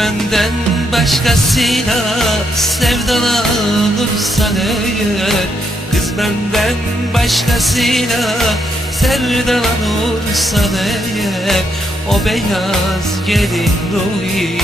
Benden başkasıyla sevdalanırsan eğer Kız benden başkasıyla sevdalanırsan eğer O beyaz gelin ruhi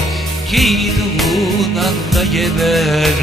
giyduğun anda geber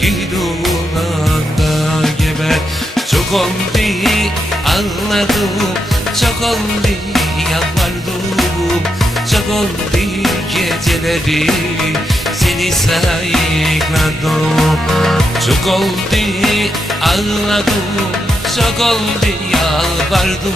Giyduğun anda geber. Çok oldu anladım Çok oldu yalvardım Çok oldu geceleri. Seni sayıkladım Çok oldu ağladım. Çok oldu yalvardım.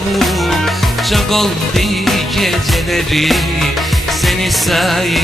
Çok oldu geceleri. Seni sayıkladım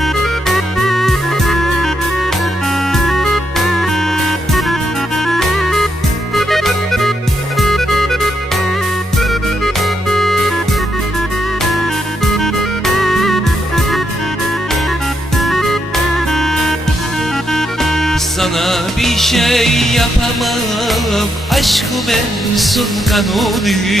bir şey yapamam. Aşkı mensun kanuni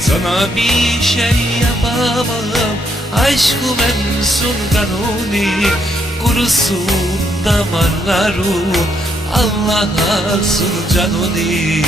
Sana bir şey yapamam. Aşkı mensun kanuni Kurusun damarlarım Allah'a sun canuni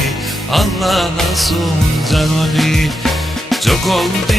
Allah'a sun canuni çok oldu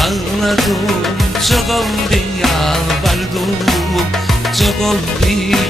ağladım Çok oldu yalvardım Çok oldu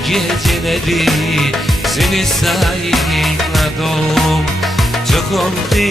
geceleri Seni sayıkladım Çok oldu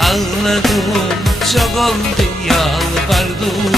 ağladım. Çok oldu yalvardım.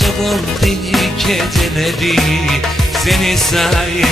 Çok oldu geceleri Seni sayıkladım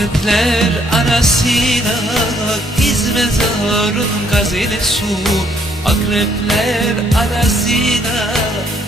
Akrepler arasına iz mezarın gazeli su Akrepler arasına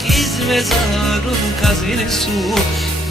iz mezarın gazeli su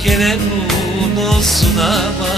Gelenin olsun ama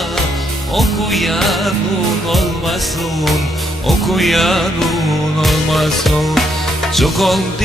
okuyanın olmasın. Okuyanın olmasın. Çok oldu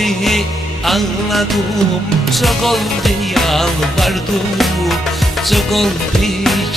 anladım Çok oldu yalvardım çok oldu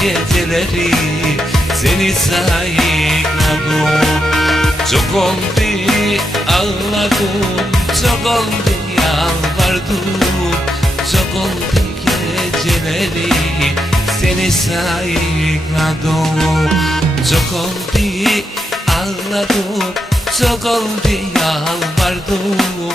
geceleri seni sayıkladım Çok oldu ağladım Çok oldu yalvardım. Çok oldu geceleri seni sayıkladım Çok oldu ağladım Çok oldu yalvardım.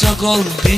Çok oldu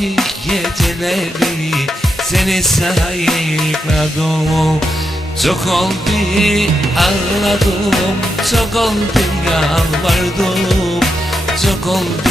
geceleri seni sayıkladım Çok oldu ağladım Çok oldu yalvardım. Çok oldu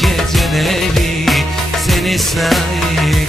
geceleri. Seni sayıkladım